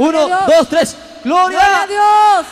Uno, dos, tres. ¡Gloria! ¡Gloria a Dios!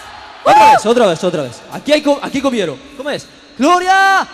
Otra vez, otra vez, otra vez. Aquí, hay, aquí comieron. ¿Cómo es? ¡Gloria!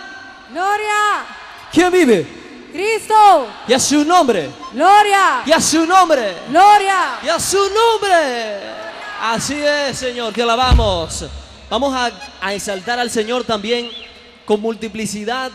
¡Gloria! ¿Quién vive? ¡Cristo! Y a su nombre. ¡Gloria! Y a su nombre. ¡Gloria! Y a su nombre. Así es, Señor, que alabamos. Vamos a, a exaltar al Señor también con multiplicidad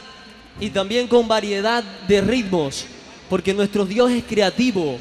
y también con variedad de ritmos, porque nuestro Dios es creativo.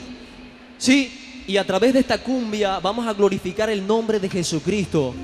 Sí, y a través de esta cumbia vamos a glorificar el nombre de Jesucristo,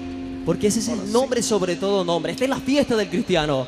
porque ese es el nombre sobre todo nombre. Esta es la fiesta del cristiano.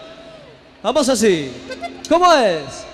Vamos así. ¿Cómo es?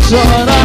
Frío empezará.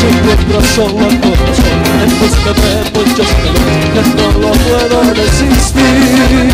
Se encuentra solo el corazón en busca de muchos pelos, no lo puedo resistir.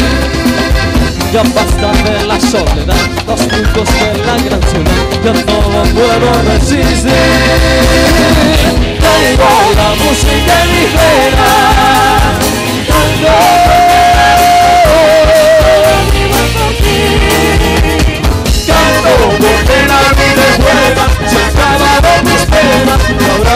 Ya basta de la soledad, los puntos de la gran ciudad, ya no lo puedo resistir.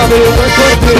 Vivo por ti.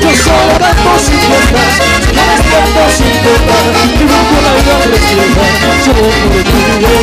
Yo solo canto sin cuentas, no despierto sin contar, y busco la vida respira, solo por oh.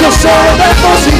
Yo solo canto sin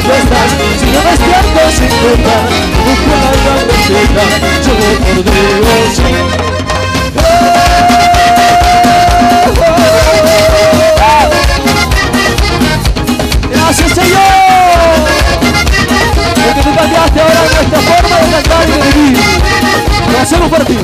si no despierto sin contar, y busco la vida respira, solo por oh. Gracias Señor, Lo hacemos para ti.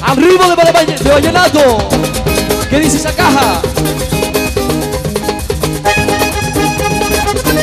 Al ritmo de vallenato. ¿Qué dice esa caja?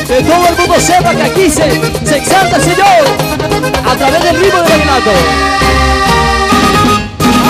Que todo el mundo sepa que aquí se, se exalta el Señor a través del ritmo de vallenato.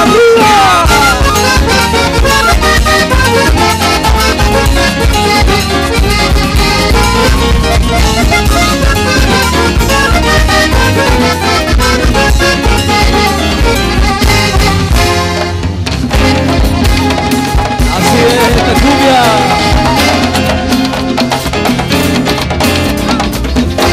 ¡Arriba!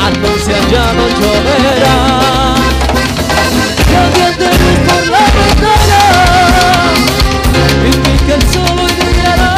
Anuncia ya no lloverá. Caliente luz por la ventana, indica el sol hoy brillará.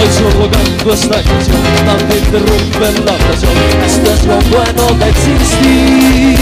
Hoy solo canto esta canción, también interrumpe la pasión. Esto es lo bueno de existir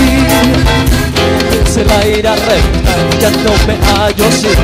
es el aire a reventar, ya no me hallo sin.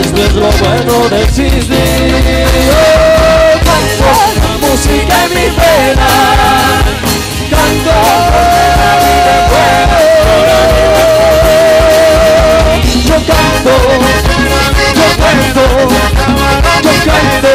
Esto es lo bueno de existir. Música en mi pena, canto la vida buena. Yo canto, yo canto, yo canto.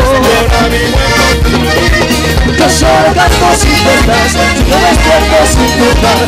Yo solo canto sin verdad, yo despierto sin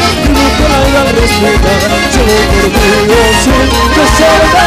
y nunca la respetar, solo por soy. Yo solo canto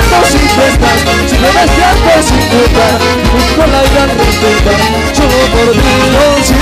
sin contar, y nunca la vida al respetar, solo por ti yo sí.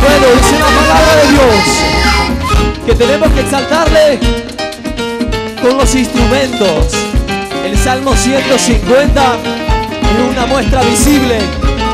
Bueno, dice la palabra de Dios que tenemos que exaltarle con los instrumentos. El Salmo 150 es una muestra visible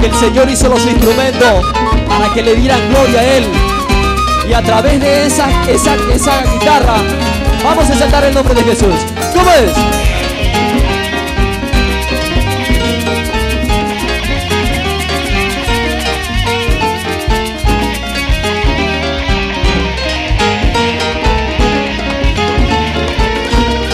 que el Señor hizo los instrumentos para que le dieran gloria a Él. Y a través de esa, esa, esa guitarra vamos a exaltar el nombre de Jesús. ¿Cómo es?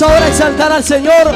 Cantar al Señor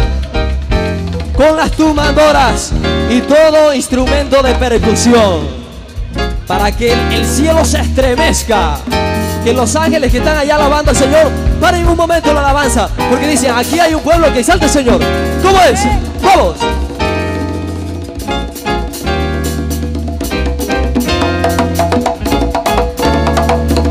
con las tumbandoras y todo instrumento de percusión para que el cielo se estremezca. Que los ángeles que están allá alabando al Señor paren un momento la alabanza. Porque dicen, aquí hay un pueblo que exalta al Señor. ¿Cómo es? Vamos.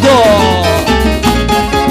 Hijo de lo alto.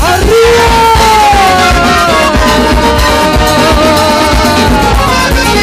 ¡Arriba!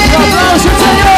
¡Un aplauso al Señor!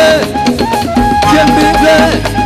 vive? ¿Quién vive?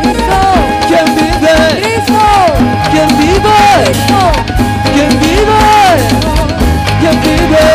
Cristo. ¿Quién vive? Cristo. ¿Quién vive? Cristo. ¿Quién vive? ¿Quién vive?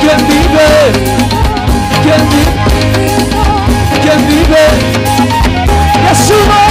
¿Quién vive? ¿Quién vive? ¿Quién vive? ¡Jesús!